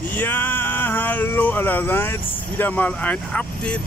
Ja, hallo allerseits. Wieder mal ein Update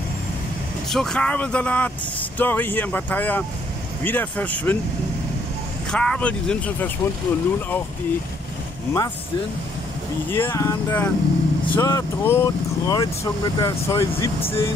zur Kabelsalat-Story hier in Pattaya. Wieder verschwinden. Kabel, die sind schon verschwunden und nun auch die Masten, wie hier an der Third Road Kreuzung mit der Zoll 17.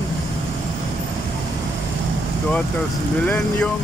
Dort das Millennium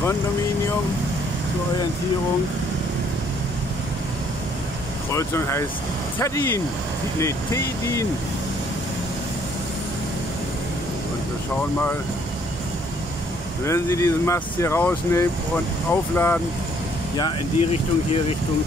Kondominium zur Orientierung. Kreuzung heißt Tedin. Nee, Tedin. Und wir schauen mal, wenn Sie diesen Mast hier rausnehmen und aufladen, ja, in die Richtung hier, Richtung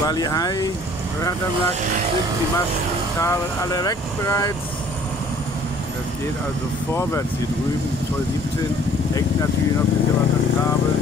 Balihai, Ratamak, sind die Mastenkabel alle weg bereits. Das geht also vorwärts hier drüben, Zoll 17, hängt natürlich noch ein bisschen was das Kabel.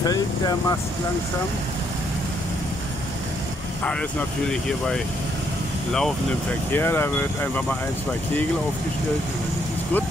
Und fällt der Mast langsam. Alles natürlich hier bei laufendem Verkehr. Da wird einfach mal ein, zwei Kegel aufgestellt und dann ist es gut.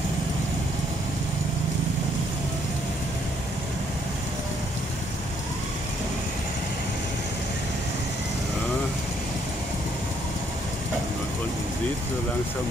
Ja. Man unten sieht, so langsam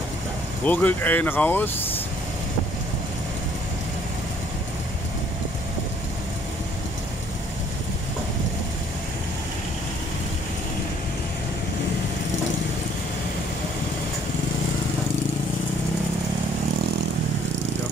ruckelt ein raus.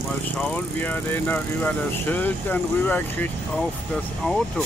Mal schauen, wie er den da über das Schild dann rüberkriegt auf das Auto.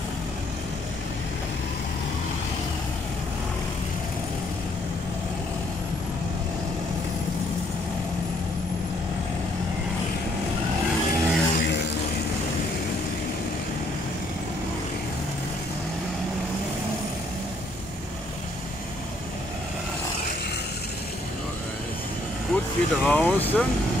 Gut wie draußen.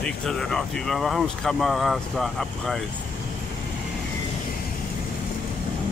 Nicht, dass er noch die Überwachungskameras da abreißt.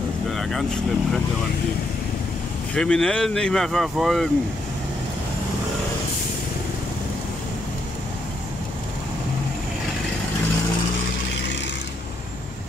Das wäre ja ganz schlimm, könnte man die Kriminellen nicht mehr verfolgen.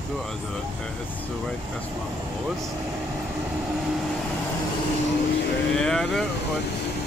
So, also er ist soweit erstmal raus. Aus der Erde und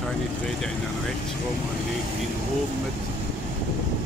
Wahrscheinlich dreht er ihn dann rechts rum und legt ihn oben mit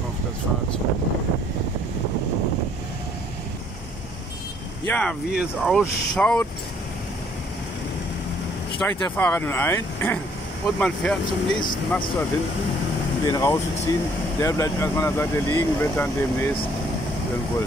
auf das Fahrzeug. Ja, wie es ausschaut, steigt der Fahrer nun ein und man fährt zum nächsten Mast dort hinten, um den rauszuziehen. Der bleibt erstmal an der Seite liegen, wird dann demnächst wohl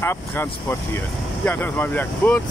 abtransportiert. Ja, das mal wieder kurz,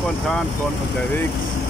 spontan von unterwegs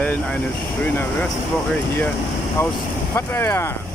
allen eine schöne Restwoche hier aus Pattaya.